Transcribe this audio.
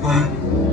晚